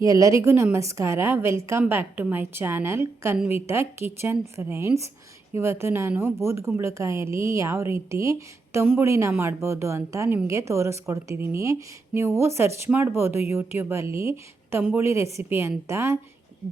ಎಲ್ಲರಿಗೂ ನಮಸ್ಕಾರ. Welcome back to my channel Kanvitha kitchen friends ಇವತ್ತು ನಾನು ಬೂದ್ಗುಂಬಳಕಾಯಲ್ಲಿ ಯಾವ ರೀತಿ ತಂಬುಳಿನ ಮಾಡ್ಬೋದು ಅಂತ ನಿಮಗೆ ತೋರಿಸ್ಕೊಡ್ತಿದ್ದೀನಿ. ನೀವು ಸರ್ಚ್ ಮಾಡ್ಬೋದು ಯೂಟ್ಯೂಬಲ್ಲಿ ತಂಬುಳಿ ರೆಸಿಪಿ ಅಂತ.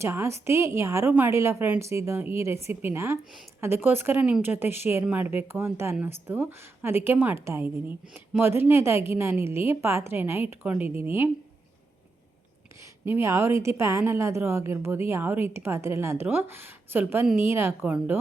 ಜಾಸ್ತಿ ಯಾರೂ ಮಾಡಿಲ್ಲ ಫ್ರೆಂಡ್ಸ್ ಇದು, ಈ ರೆಸಿಪಿನ ಅದಕ್ಕೋಸ್ಕರ ನಿಮ್ಮ ಜೊತೆ ಶೇರ್ ಮಾಡಬೇಕು ಅಂತ ಅನ್ನಿಸ್ತು. ಅದಕ್ಕೆ ಮಾಡ್ತಾಯಿದ್ದೀನಿ ಮೊದಲನೇದಾಗಿ ನಾನಿಲ್ಲಿ ಪಾತ್ರೆನ ಇಟ್ಕೊಂಡಿದ್ದೀನಿ. ನೀವು ಯಾವ ರೀತಿ ಪ್ಯಾನಲ್ಲಾದರೂ ಆಗಿರ್ಬೋದು, ಯಾವ ರೀತಿ ಪಾತ್ರೆಯಲ್ಲಾದರೂ ಸ್ವಲ್ಪ ನೀರು ಹಾಕ್ಕೊಂಡು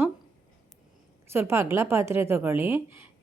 ಸ್ವಲ್ಪ ಅಗಲ ಪಾತ್ರೆ ತಗೊಳ್ಳಿ.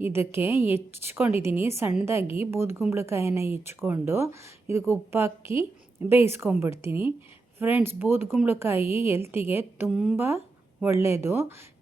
ಇದಕ್ಕೆ ಹೆಚ್ಕೊಂಡಿದ್ದೀನಿ, ಸಣ್ಣದಾಗಿ ಬೂದ್ಗುಂಬಳಕಾಯನ್ನು ಹೆಚ್ಕೊಂಡು ಇದಕ್ಕೆ ಉಪ್ಪಾಕಿ ಬೇಯಿಸ್ಕೊಂಬಿಡ್ತೀನಿ ಫ್ರೆಂಡ್ಸ್ ಬೂದ್ಗುಂಬಳಕಾಯಿ ಎಲ್ತಿಗೆ ತುಂಬ ಒಳ್ಳೆಯದು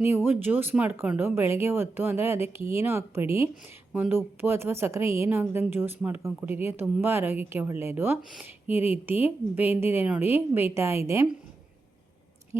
ನೀವು ಜ್ಯೂಸ್ ಮಾಡಿಕೊಂಡು ಬೆಳಗ್ಗೆ ಹೊತ್ತು ಅಂದರೆ ಅದಕ್ಕೆ ಏನೂ ಹಾಕ್ಬೇಡಿ. ಒಂದು ಉಪ್ಪು ಅಥವಾ ಸಕ್ಕರೆ ಏನು ಹಾಕ್ದಂಗೆ ಜ್ಯೂಸ್ ಮಾಡ್ಕೊಂಡು ಕುಡೀರಿ. ತುಂಬ ಆರೋಗ್ಯಕ್ಕೆ ಒಳ್ಳೆಯದು ಈ ರೀತಿ ಬೇಯ್ದಿದೆ ನೋಡಿ, ಬೇಯ್ತಾ ಇದೆ.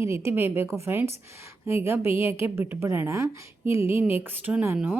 ಈ ರೀತಿ ಬೇಯಬೇಕು ಫ್ರೆಂಡ್ಸ್. ಈಗ ಬೇಯೋಕ್ಕೆ ಬಿಟ್ಬಿಡೋಣ. ಇಲ್ಲಿ ನೆಕ್ಸ್ಟು ನಾನು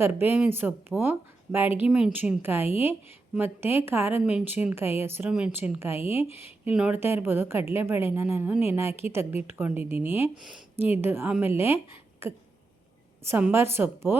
ಕರ್ಬೇವಿನ ಸೊಪ್ಪು ಬ್ಯಾಡಗಿ ಮೆಣಸಿನ್ಕಾಯಿ ಮತ್ತು ಖಾರದ ಮೆಣಸಿನ್ಕಾಯಿ, ಹಸಿರು ಮೆಣಸಿನ್ಕಾಯಿ. ಇಲ್ಲಿ ನೋಡ್ತಾ ಇರ್ಬೋದು ಕಡಲೆಬೇಳೆನ ನಾನು ನೆನಾಕಿ ತೆಗೆದಿಟ್ಕೊಂಡಿದ್ದೀನಿ. ಇದು ಆಮೇಲೆ ಕ, ಸಾಂಬಾರು ಸೊಪ್ಪು,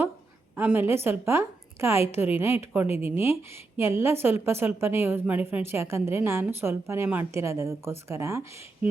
ಆಮೇಲೆ ಸ್ವಲ್ಪ ಕಾಯಿ ತುರಿನ ಇಟ್ಕೊಂಡಿದ್ದೀನಿ. ಎಲ್ಲ ಸ್ವಲ್ಪ ಸ್ವಲ್ಪನೇ ಯೂಸ್ ಮಾಡಿ ಫ್ರೆಂಡ್ಸ್ ಯಾಕಂದರೆ ನಾನು ಸ್ವಲ್ಪನೇ ಮಾಡ್ತಿರೋದು ಅದಕ್ಕೋಸ್ಕರ.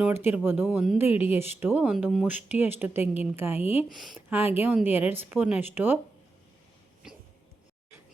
ನೋಡ್ತಿರ್ಬೋದು ಒಂದು ಹಿಡಿಯಷ್ಟು ಒಂದು ಮುಷ್ಟಿಯಷ್ಟು ತೆಂಗಿನಕಾಯಿ, ಹಾಗೆ ಒಂದು ಎರಡು ಸ್ಪೂನಷ್ಟು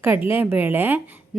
ಕಡಲೆಬೇಳೆ,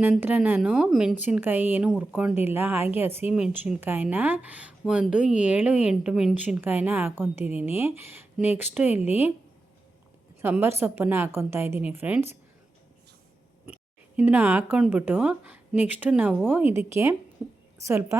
ನಂತರ ನಾನು ಮೆಣಸಿನ್ಕಾಯಿ ಏನು ಹುರ್ಕೊಂಡಿಲ್ಲ, ಹಾಗೆ ಹಸಿ ಮೆಣಸಿನ್ಕಾಯಿನ ಒಂದು ಏಳು ಎಂಟು ಮೆಣಸಿನ್ಕಾಯಿನ ಹಾಕೊತಿದ್ದೀನಿ ನೆಕ್ಸ್ಟು ಇಲ್ಲಿ ಸಾಂಬಾರು ಸೊಪ್ಪನ್ನು ಹಾಕೊತಾ ಇದ್ದೀನಿ ಫ್ರೆಂಡ್ಸ್ ಇದನ್ನು ಹಾಕ್ಕೊಂಡ್ಬಿಟ್ಟು ನೆಕ್ಸ್ಟು ನಾವು ಇದಕ್ಕೆ ಸ್ವಲ್ಪ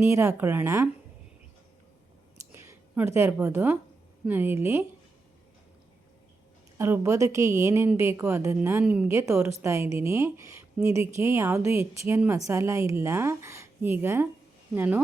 ನೀರು ಹಾಕ್ಕೊಳ್ಳೋಣ ನೋಡ್ತಾ ಇರ್ಬೋದು, ನಾನಿಲ್ಲಿ ರುಬ್ಬೋದಕ್ಕೆ ಏನೇನು ಬೇಕು ಅದನ್ನು ನಿಮಗೆ ತೋರಿಸ್ತಾ ಇದ್ದೀನಿ. ಇದಕ್ಕೆ ಯಾವುದು ಹೆಚ್ಚಿಗೆ ಮಸಾಲ ಇಲ್ಲ. ಈಗ ನಾನು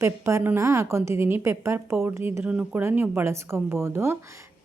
ಪೆಪ್ಪರ್ನ ಹಾಕ್ಕೊತಿದ್ದೀನಿ ಪೆಪ್ಪರ್ ಪೌಡ್ರ್ ಇದ್ರೂ ಕೂಡ ನೀವು ಬಳಸ್ಕೊಬೋದು.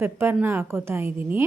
ಪೆಪ್ಪರ್ನ ಹಾಕೋತಾ ಇದ್ದೀನಿ.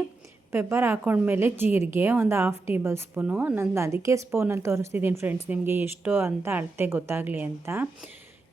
ಪೆಪ್ಪರ್ ಹಾಕೊಂಡ್ಮೇಲೆ ಜೀರಿಗೆ ಒಂದು ಹಾಫ್ ಟೇಬಲ್ ಸ್ಪೂನು. ನಾನು ಅದಕ್ಕೆ ಸ್ಪೂನಲ್ಲಿ ತೋರಿಸ್ತಿದ್ದೀನಿ ಫ್ರೆಂಡ್ಸ್ ನಿಮಗೆ ಎಷ್ಟು ಅಂತ ಅಳತೆ ಗೊತ್ತಾಗಲಿ ಅಂತ.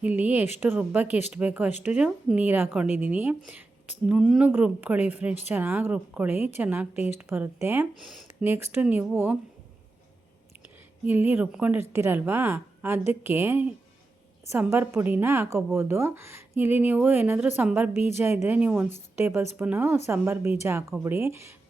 ಇಲ್ಲಿ ಎಷ್ಟು ರುಬ್ಬಕ್ಕೆ ಎಷ್ಟು ಬೇಕೋ ಅಷ್ಟು ನೀರು ಹಾಕ್ಕೊಂಡಿದ್ದೀನಿ ನುಣ್ಣಗೆ ರುಬ್ಕೊಳ್ಳಿ ಫ್ರೆಂಡ್ಸ್, ಚೆನ್ನಾಗಿ ರುಬ್ಕೊಳ್ಳಿ, ಚೆನ್ನಾಗಿ ಟೇಸ್ಟ್ ಬರುತ್ತೆ. ನೆಕ್ಸ್ಟು ನೀವು ಇಲ್ಲಿ ರುಬ್ಕೊಂಡಿರ್ತೀರಲ್ವಾ, ಅದಕ್ಕೆ ಸಾಂಬಾರು ಪುಡಿನ ಹಾಕೋಬೋದು. ಇಲ್ಲಿ ನೀವು ಏನಾದರೂ ಸಾಂಬಾರು ಬೀಜ ಇದ್ದರೆ ನೀವು ಒಂದು ಟೇಬಲ್ ಸ್ಪೂನು ಸಾಂಬಾರು ಬೀಜ ಹಾಕೋಬಿಡಿ.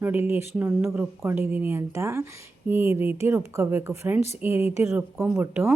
ನೋಡಿ, ಇಲ್ಲಿ ಎಷ್ಟು ನುಣ್ಣಗೆ ರುಬ್ಕೊಂಡಿದ್ದೀನಿ ಅಂತ ಈ ರೀತಿ ರುಬ್ಕೋಬೇಕು ಫ್ರೆಂಡ್ಸ್, ಈ ರೀತಿ ರುಬ್ಕೊಂಬಿಟ್ಟು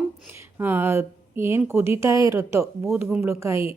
ಏನು ಕುದೀತಾ ಇರುತ್ತೋ ಬೂದ್ಗುಂಬಳಕಾಯಿ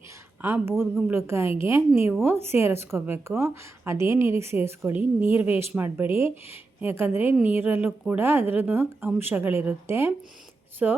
ಆ ಬೂದ್ಗುಂಬಳಕಾಯಿಗೆ ನೀವು ಸೇರಿಸ್ಕೋಬೇಕು. ಅದೇ ನೀರಿಗೆ ಸೇರಿಸ್ಕೊಳ್ಳಿ, ನೀರು ವೇಸ್ಟ್ ಮಾಡಬೇಡಿ. ಯಾಕಂದರೆ ನೀರಲ್ಲೂ ಕೂಡ ಅದರದ್ದು ಅಂಶಗಳಿರುತ್ತೆ. ಸೊ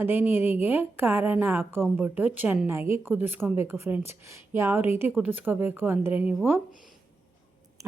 ಅದೇ ನೀರಿಗೆ ಖಾರನ ಹಾಕ್ಕೊಂಬಿಟ್ಟು ಚೆನ್ನಾಗಿ ಕುದಿಸ್ಕೊಬೇಕು ಫ್ರೆಂಡ್ಸ್ ಯಾವ ರೀತಿ ಕುದಿಸ್ಕೋಬೇಕು ಅಂದರೆ ನೀವು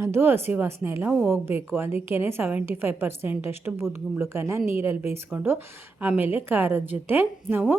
ಅದು ಹಸಿ ವಾಸನೆ ಎಲ್ಲ ಹೋಗಬೇಕು. ಅದಕ್ಕೇ ಸೆವೆಂಟಿ ಫೈವ್ ಪರ್ಸೆಂಟಷ್ಟು ಬೂದ್ಗುಂಬಳಕಾಯನ್ನ ನೀರಲ್ಲಿ ಬೇಯಿಸ್ಕೊಂಡು ಆಮೇಲೆ ಖಾರದ ಜೊತೆ ನಾವು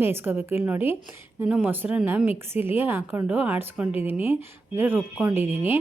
ಬೇಯಿಸ್ಕೋಬೇಕು. ಇಲ್ಲಿ ನೋಡಿ, ನಾನು ಮೊಸರನ್ನ ಮಿಕ್ಸಿಲಿ ಹಾಕ್ಕೊಂಡು ಆಡಿಸ್ಕೊಂಡಿದ್ದೀನಿ, ಅಂದರೆ ರುಬ್ಕೊಂಡಿದ್ದೀನಿ.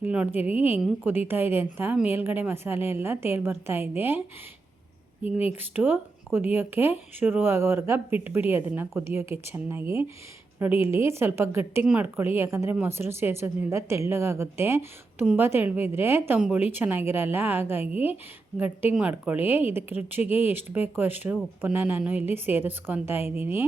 ಇಲ್ಲಿ ನೋಡ್ತೀರಿ, ಹೆಂಗೆ ಕುದೀತಾ ಇದೆ ಅಂತ. ಮೇಲ್ಗಡೆ ಮಸಾಲೆ ಎಲ್ಲ ತೇಲ್ ಬರ್ತಾ ಇದೆ. ಈಗ ನೆಕ್ಸ್ಟು ಕುದಿಯೋಕ್ಕೆ ಶುರುವಾಗೋವರೆಗೆ ಬಿಟ್ಬಿಡಿ ಅದನ್ನು ಕುದಿಯೋಕ್ಕೆ ಚೆನ್ನಾಗಿ. ನೋಡಿ ಇಲ್ಲಿ ಸ್ವಲ್ಪ ಗಟ್ಟಿಗೆ ಮಾಡ್ಕೊಳ್ಳಿ, ಯಾಕಂದರೆ ಮೊಸರು ಸೇರಿಸೋದ್ರಿಂದ ತೆಳ್ಳಗಾಗುತ್ತೆ. ತುಂಬ ತೆಳ್ಳವಿದ್ರೆ ತಂಬುಳಿ ಚೆನ್ನಾಗಿರಲ್ಲ, ಹಾಗಾಗಿ ಗಟ್ಟಿಗೆ ಮಾಡ್ಕೊಳ್ಳಿ. ಇದಕ್ಕೆ ರುಚಿಗೆ ಎಷ್ಟು ಬೇಕೋ ಅಷ್ಟು ಉಪ್ಪನ್ನು ನಾನು ಇಲ್ಲಿ ಸೇರಿಸ್ಕೊತಾ ಇದ್ದೀನಿ.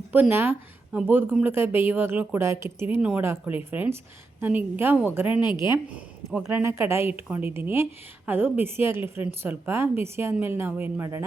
ಉಪ್ಪನ್ನು ಬೂದ್ಗುಂಬಳಕಾಯಿ ಬೇಯುವಾಗಲೂ ಕೂಡ ಹಾಕಿರ್ತೀವಿ. ನೋಡಿ ಹಾಕ್ಕೊಳ್ಳಿ ಫ್ರೆಂಡ್ಸ್. ನಾನೀಗ ಒಗ್ಗರಣೆಗೆ, ಒಗ್ಗರಣೆ ಕಡಾಯಿ ಇಟ್ಕೊಂಡಿದ್ದೀನಿ. ಅದು ಬಿಸಿಯಾಗಲಿ ಫ್ರೆಂಡ್ಸ್ ಸ್ವಲ್ಪ. ಬಿಸಿ ಆದಮೇಲೆ ನಾವು ಏನು ಮಾಡೋಣ?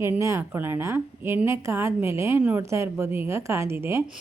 ಎಣ್ಣೆ ಹಾಕ್ಕೊಳ್ಳೋಣ ಎಣ್ಣೆ ಕಾದ್ಮೇಲೆ ನೋಡ್ತಾ ಇರ್ಬೋದು ಈಗ ಕಾದಿದೆ.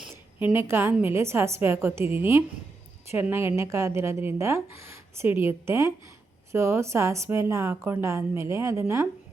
ಎಣ್ಣೆ ಕಾದ್ಮೇಲೆ ಸಾಸಿವೆ ಹಾಕೋತಿದ್ದೀನಿ. ಚೆನ್ನಾಗಿ ಎಣ್ಣೆ ಕಾದಿರೋದ್ರಿಂದ ಸಿಡಿಯುತ್ತೆ. ಸೊ, ಸಾಸಿವೆ ಎಲ್ಲ ಹಾಕ್ಕೊಂಡಾದಮೇಲೆ ಅದನ್ನು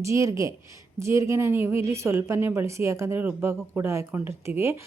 ಜೀರಿಗೆ. ಜೀರಿಗೆನ ನೀವು ಇಲ್ಲಿ ಸ್ವಲ್ಪನೇ ಬಳಸಿ, ಯಾಕಂದರೆ ರುಬ್ಬಾಗೂ ಕೂಡ ಹಾಕ್ಕೊಂಡಿರ್ತೀವಿ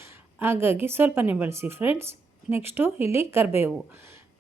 ಹಾಗಾಗಿ ಸ್ವಲ್ಪನೇ ಬಳಸಿ ಫ್ರೆಂಡ್ಸ್. ನೆಕ್ಸ್ಟು ಇಲ್ಲಿ ಕರಿಬೇವು.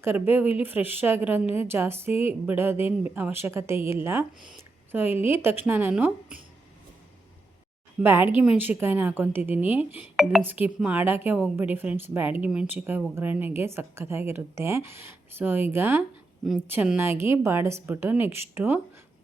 ಕರಿಬೇವು ಇಲ್ಲಿ ಫ್ರೆಶ್ ಆಗಿರೋದ್ರಿಂದ ಜಾಸ್ತಿ ಬಿಡೋದೇನು ಅವಶ್ಯಕತೆ ಇಲ್ಲ. ಸೊ, ಇಲ್ಲಿ ತಕ್ಷಣ ನಾನು ಬ್ಯಾಡ್ಗಿ ಮೆಣ್ಸಿಕಾಯಿನ ಹಾಕೊತಿದ್ದೀನಿ. ಇದನ್ನು ಸ್ಕಿಪ್ ಮಾಡೋಕ್ಕೆ ಹೋಗ್ಬೇಡಿ ಫ್ರೆಂಡ್ಸ್. ಬ್ಯಾಡ್ಗಿ ಮೆಣ್ಸಿಕಾಯಿ ಒಗ್ಗರಣೆಗೆ ಸಖತ್ತಾಗಿರುತ್ತೆ ಸೊ, ಈಗ ಚೆನ್ನಾಗಿ ಬಾಡಿಸ್ಬಿಟ್ಟು ನೆಕ್ಸ್ಟು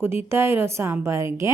ಕುದೀತಾ ಇರೋ ಸಾಂಬಾರಿಗೆ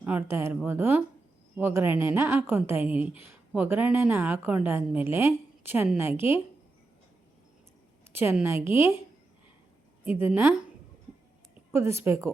ನೋಡ್ತಾ ಇರ್ಬೋದು. ಒಗ್ಗರಣೆನ ಹಾಕ್ಕೊತಾ ಇದ್ದೀನಿ. ಒಗ್ಗರಣೆನ ಹಾಕ್ಕೊಂಡಾದ್ಮೇಲೆ ಚೆನ್ನಾಗಿ ಚೆನ್ನಾಗಿ ಇದನ್ನು ಕುದಿಸ್ಬೇಕು.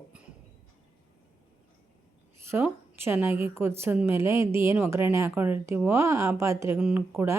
ಸೊ ಚೆನ್ನಾಗಿ ಕುದಿಸಿದ್ಮೇಲೆ ಇದು ಏನು ಒಗ್ಗರಣೆ ಹಾಕ್ಕೊಂಡಿರ್ತೀವೋ ಆ ಪಾತ್ರೆಗೂ ಕೂಡ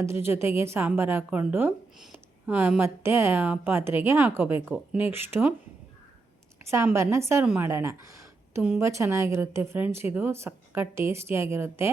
ಅದ್ರ ಜೊತೆಗೆ ಸಾಂಬಾರು ಹಾಕ್ಕೊಂಡು ಮತ್ತೆ ಪಾತ್ರೆಗೆ ಹಾಕೋಬೇಕು. ನೆಕ್ಸ್ಟು ಸಾಂಬಾರನ್ನ ಸರ್ವ್ ಮಾಡೋಣ. ತುಂಬ ಚೆನ್ನಾಗಿರುತ್ತೆ ಫ್ರೆಂಡ್ಸ್ ಇದು. ಸಖತ್ ಟೇಸ್ಟಿಯಾಗಿರುತ್ತೆ.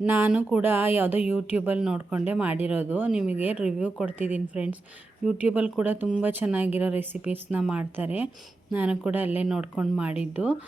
ನಾನು ಕೂಡ ಯಾವುದೋ ಯೂಟ್ಯೂಬಲ್ಲಿ ನೋಡಿಕೊಂಡೆ ಮಾಡಿರೋದು. ನಿಮಗೆ ರಿವ್ಯೂ ಕೊಡ್ತಿದ್ದೀನಿ ಫ್ರೆಂಡ್ಸ್. ಯೂಟ್ಯೂಬಲ್ಲಿ ಕೂಡ ತುಂಬ ಚೆನ್ನಾಗಿರೋ ರೆಸಿಪೀಸ್ನ ಮಾಡ್ತಾರೆ. ನಾನು ಕೂಡ ಅಲ್ಲೇ ನೋಡ್ಕೊಂಡು ಮಾಡಿದ್ದು.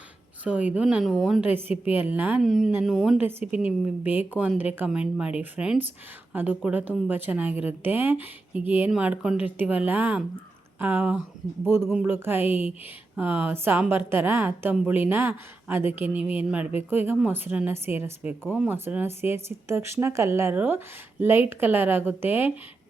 ಸೊ, ಇದು ನನ್ನ ಓನ್ ರೆಸಿಪಿ ಅಲ್ಲ. ನನ್ನ ಓನ್ ರೆಸಿಪಿ ನಿಮಗೆ ಬೇಕು ಅಂದರೆ ಕಮೆಂಟ್ ಮಾಡಿ ಫ್ರೆಂಡ್ಸ್. ಅದು ಕೂಡ ತುಂಬ ಚೆನ್ನಾಗಿರುತ್ತೆ. ಈಗ ಏನು ಮಾಡ್ಕೊಂಡಿರ್ತೀವಲ್ಲ? ಬೂದ್ಗುಂಬಳಕಾಯಿ ಸಾಂಬಾರು ಥರ ತಂಬುಳಿನ ಅದಕ್ಕೆ ನೀವು ಏನು ಮಾಡಬೇಕು? ಈಗ ಮೊಸರನ್ನ ಸೇರಿಸ್ಬೇಕು. ಮೊಸರನ್ನ ಸೇರಿಸಿದ ತಕ್ಷಣ ಕಲ್ಲರು ಲೈಟ್ ಕಲರ್ ಆಗುತ್ತೆ.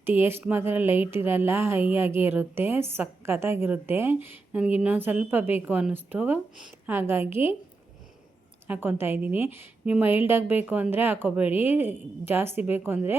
ಟೇಸ್ಟ್ ಮಾತ್ರ ಲೈಟ್ ಇರಲ್ಲ ಹೈ ಇರುತ್ತೆ, ಸಖತ್ತಾಗಿರುತ್ತೆ. ನನಗೆ ಇನ್ನೊಂದು ಸ್ವಲ್ಪ ಬೇಕು ಅನ್ನಿಸ್ತು. ಹಾಗಾಗಿ ಹಾಕ್ಕೊತಾ ಇದ್ದೀನಿ. ನೀವು ಮೈಲ್ಡಾಗಿ ಬೇಕು ಅಂದರೆ ಹಾಕೋಬೇಡಿ. ಜಾಸ್ತಿ ಬೇಕು ಅಂದರೆ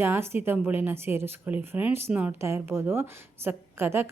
ಜಾಸ್ತಿ ತಂಬುಳಿನ ಸೇರಿಸ್ಕೊಳ್ಳಿ ಫ್ರೆಂಡ್ಸ್. ನೋಡ್ತಾ ಇರ್ಬೋದು. ಸಖತ್ತಾಗಿ